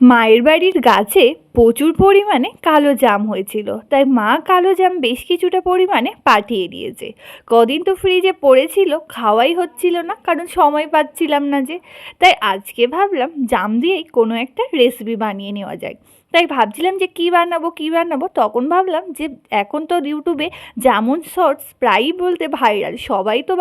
মায়ের বাড়ির গাছে প্রচুর পরিমাণে কালো জাম হয়েছিল। তাই মা কালো জাম বেশ কিছুটা পরিমাণে পাঠিয়ে দিয়েছে। কদিন তো ফ্রিজে পড়েছিল, খাওয়াই হচ্ছিল না, কারণ সময় পাচ্ছিলাম না যে। তাই আজকে ভাবলাম জাম দিয়েই কোনো একটা রেসিপি বানিয়ে নেওয়া যায় তাই ভাবছিলাম যে কী বানাবো কী বানাবো, তখন ভাবলাম যে এখন তো ইউটিউবে যেমন শর্টস প্রায়ই বলতে ভাইরাল সবাই তো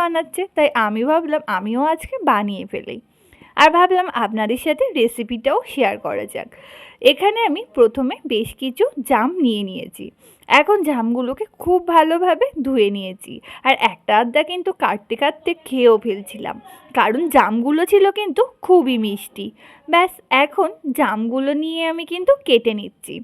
বানাচ্ছে। তাই আমি ভাবলাম আমিও আজকে বানিয়ে ফেলি। আর ভাবলাম আপনাদের সাথে রেসিপিটাও শেয়ার করা যাক। এখানে আমি প্রথমে বেশ কিছু জাম নিয়ে নিয়েছি। এখন জামগুলোকে খুব ভালোভাবে ধুয়ে নিয়েছি। আর একটা আধটা কিন্তু কাটতে কাটতে খেয়েও ফেলছিলাম। কারণ জামগুলো ছিল কিন্তু খুবই মিষ্টি। ব্যাস, এখন জামগুলো নিয়ে আমি কিন্তু কেটে নিচ্ছি।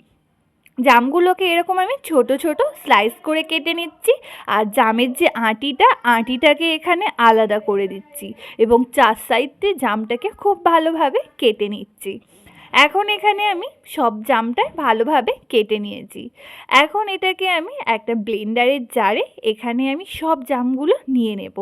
জামগুলোকে এরকম আমি ছোট ছোট স্লাইস করে কেটে নিচ্ছি। আর জামের যে আঁটিটা, আঁটিটাকে এখানে আলাদা করে দিচ্ছি এবং চার সাইডে জামটাকে খুব ভালোভাবে কেটে নিচ্ছি। এখন এখানে আমি সব জামটা ভালোভাবে কেটে নিয়েছি। এখন এটাকে আমি একটা ব্লেন্ডারের জারে এখানে আমি সব জামগুলো নিয়ে নেব।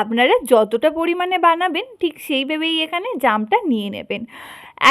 আপনারা যতটা পরিমাণে বানাবেন, ঠিক সেইভাবেই এখানে জামটা নিয়ে নেবেন।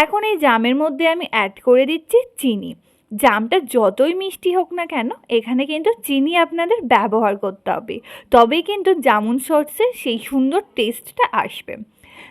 এখন এই জামের মধ্যে আমি অ্যাড করে দিচ্ছি চিনি। জামটা যতই মিষ্টি হোক না কেন, এখানে কিন্তু চিনি আপনাদের ব্যবহার করতে হবে। তবেই কিন্তু জামুন সর্ষের সেই সুন্দর টেস্টটা আসবে।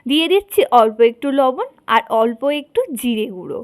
দিয়ে দিচ্ছি অল্প একটু লবণ আর অল্প একটু জিরে গুঁড়ো।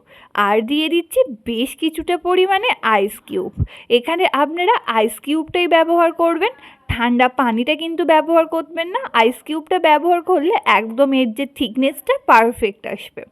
আর দিয়ে দিচ্ছি বেশ কিছুটা পরিমাণে আইস কিউব এখানে আপনারা আইস কিউবটাই ব্যবহার করবেন। ঠান্ডা পানিটা কিন্তু ব্যবহার করবেন না আইস কিউবটা ব্যবহার করলে একদম এর যে থিকনেসটা পারফেক্ট আসবে।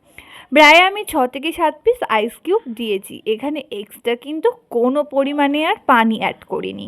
প্রায় আমি ছ থেকে সাত পিস আইস কিউব দিয়েছি, এখানে এক্সট্রা কিন্তু কোনো পরিমাণে আর পানি অ্যাড করিনি।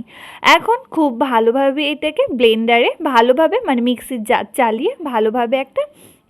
এখন খুব ভালোভাবে এটাকে ব্লেন্ডারে ভালোভাবে মানে মিক্সির জার চালিয়ে ভালোভাবে একটা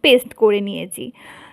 পেস্ট করে নিয়েছি।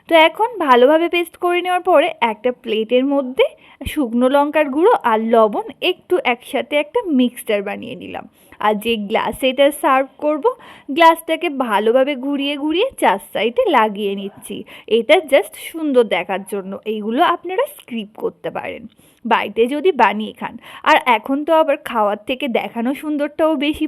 তো এখন ভালোভাবে পেস্ট করে নেওয়ার পরে একটা প্লেটের মধ্যে শুকনো লঙ্কার গুঁড়ো আর লবণ একটু একসাথে একটা মিক্সচার বানিয়ে নিলাম। আর যে গ্লাসে এটা সার্ভ করব, গ্লাসটাকে ভালোভাবে ঘুরিয়ে ঘুরিয়ে চার সাইডে লাগিয়ে নিচ্ছি। এটা জাস্ট সুন্দর দেখার জন্য। এইগুলো আপনারা স্ক্রিপ করতে পারেন। বাড়িতে যদি বানিয়ে খান। আর এখন তো আবার খাওয়ার থেকে দেখানো সুন্দরটাও বেশি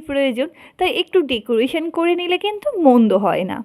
প্রয়োজন, তাই একটু ডেকোরেশন করে নিলে কিন্তু মন্দ হয় না।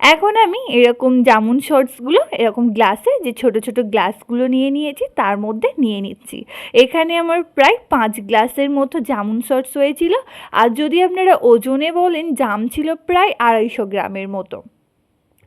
এখন আমি এরকম জামুন শর্টসগুলো, এরকম গ্লাসে যে ছোট ছোট গ্লাসগুলো নিয়ে নিয়েছি, তার মধ্যে নিয়ে নিচ্ছি। এখানে আমার প্রায় পাঁচ গ্লাসের মতো জামুন শর্টস হয়েছিল। আর যদি আপনারা ওজনে বলেন, জাম ছিল প্রায় আড়াইশো গ্রামের মতো।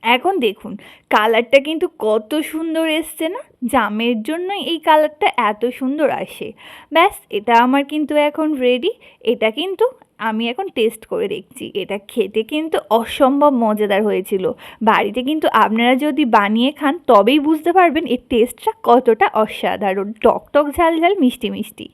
এখন দেখুন, কালারটা কিন্তু কত সুন্দর এসছে না? জামের জন্যই এই কালারটা এত সুন্দর আসে। ব্যাস, এটা আমার কিন্তু এখন রেডি এটা কিন্তু আমি এখন টেস্ট করে দেখছি। এটা খেতে কিন্তু অসম্ভব মজাদার হয়েছিল। বাড়িতে কিন্তু আপনারা যদি বানিয়ে খান, তবেই বুঝতে পারবেন এর টেস্টটা কতটা অসাধারণ। টক টক ঝাল ঝাল, মিষ্টি মিষ্টি।